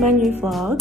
my new vlog.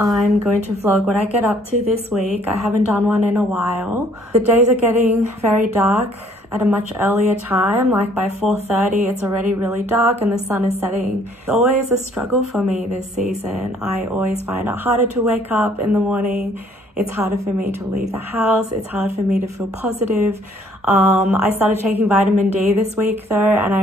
I'm going to vlog what I get up to this week. I haven't done one in a while. The days are getting very dark at a much earlier time, like by 4.30 it's already really dark and the sun is setting. It's always a struggle for me this season. I always find it harder to wake up in the morning. It's harder for me to leave the house. It's hard for me to feel positive. Um, I started taking vitamin D this week though and I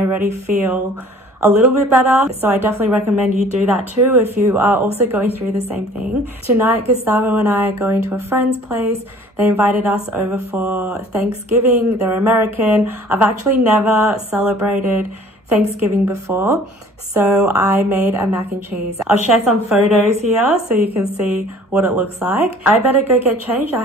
already feel a little bit better. So I definitely recommend you do that too if you are also going through the same thing. Tonight, Gustavo and I are going to a friend's place. They invited us over for Thanksgiving. They're American. I've actually never celebrated Thanksgiving before. So I made a mac and cheese. I'll share some photos here so you can see what it looks like. I better go get changed. I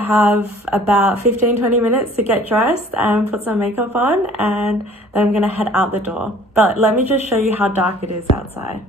have about 15, 20 minutes to get dressed and put some makeup on and then I'm gonna head out the door. But let me just show you how dark it is outside.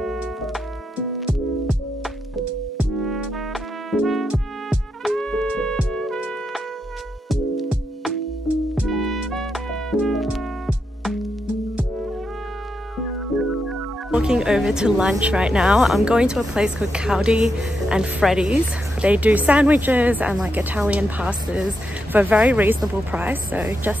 Over to lunch right now. I'm going to a place called Caldi and Freddi's. They do sandwiches and like Italian pastas for a very reasonable price. So just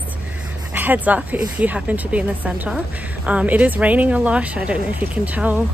a heads up if you happen to be in the center. Um, it is raining a lot. I don't know if you can tell,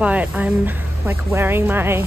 but I'm like wearing my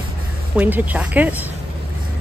winter jacket,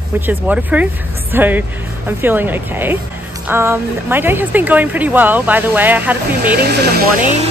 which is waterproof. So I'm feeling okay. Um, my day has been going pretty well, by the way. I had a few meetings in the morning,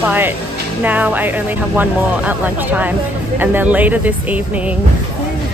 but now I only have one more at lunchtime. And then later this evening,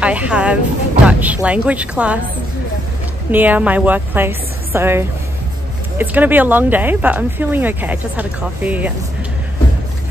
I have Dutch language class near my workplace. So it's gonna be a long day, but I'm feeling okay. I just had a coffee and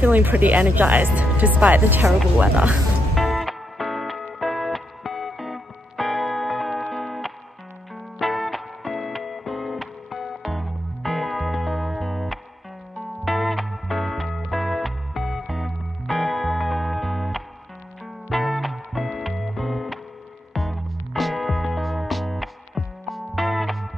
feeling pretty energized despite the terrible weather.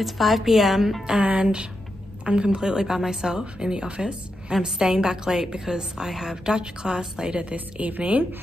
It's 5 p.m. and I'm completely by myself in the office. I'm staying back late because I have Dutch class later this evening.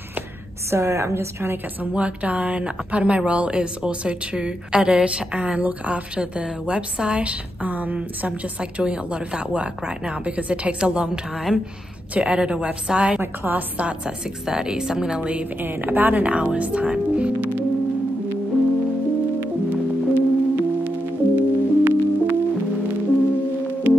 So I'm just trying to get some work done. Part of my role is also to edit and look after the website. Um, so I'm just like doing a lot of that work right now because it takes a long time to edit a website. My class starts at 6.30, so I'm gonna leave in about an hour's time.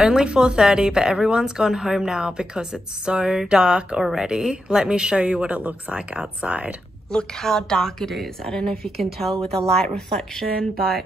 Only 4.30, but everyone's gone home now because it's so dark already. Let me show you what it looks like outside. Look how dark it is. I don't know if you can tell with the light reflection, but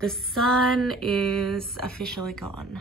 the sun is officially gone.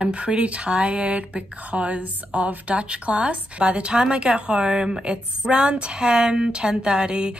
I'm pretty tired because of Dutch class. By the time I get home, it's around 10, 10.30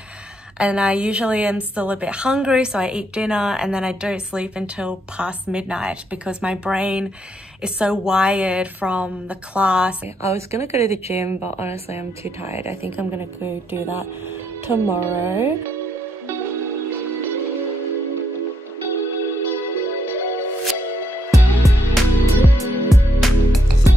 and I usually am still a bit hungry, so I eat dinner and then I don't sleep until past midnight because my brain is so wired from the class. I was gonna go to the gym, but honestly, I'm too tired. I think I'm gonna go do that tomorrow.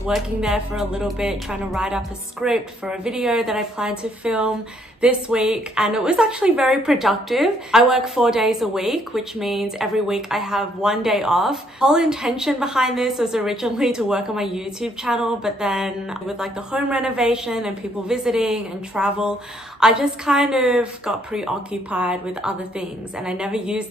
Working there for a little bit trying to write up a script for a video that I plan to film this week and it was actually very productive. I work four days a week which means every week I have one day off. Whole intention behind this was originally to work on my YouTube channel but then with like the home renovation and people visiting and travel I just kind of got preoccupied with other things and I never used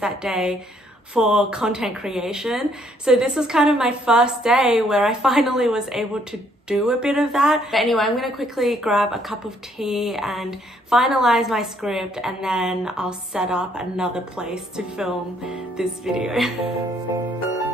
that day for content creation. So this was kind of my first day where I finally was able to do a bit of that. But anyway, I'm gonna quickly grab a cup of tea and finalize my script and then I'll set up another place to film this video.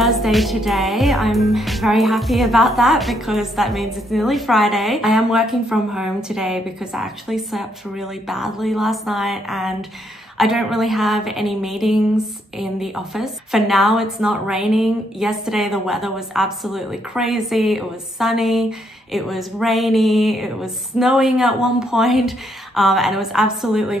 today. I'm very happy about that because that means it's nearly Friday. I am working from home today because I actually slept really badly last night and I don't really have any meetings in the office. For now, it's not raining. Yesterday, the weather was absolutely crazy. It was sunny, it was rainy, it was snowing at one point, um, and it was absolutely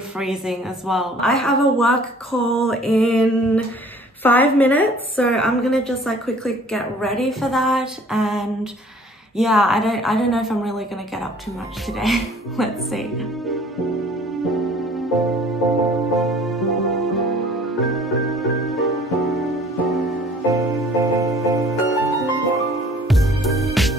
freezing as well. I have a work call in five minutes, so I'm gonna just like quickly get ready for that and yeah, I don't, I don't know if I'm really gonna get up too much today. Let's see.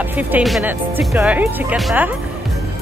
About 15 minutes to go to get there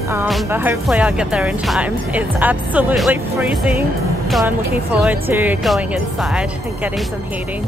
um, but hopefully I'll get there in time. It's absolutely freezing so I'm looking forward to going inside and getting some heating.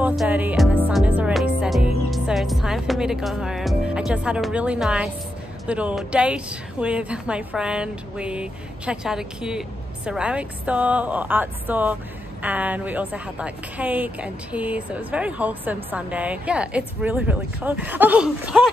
4.30 and the sun is already setting, so it's time for me to go home. I just had a really nice little date with my friend. We checked out a cute ceramic store or art store and we also had like cake and tea so it was very wholesome Sunday. Yeah, it's really really cold. Oh fire!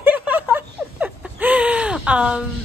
um,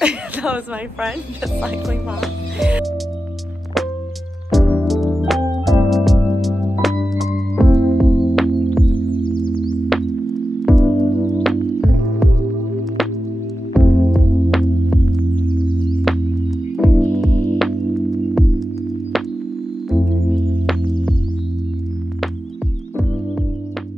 that was my friend just cycling past.